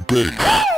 Pay.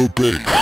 the bass.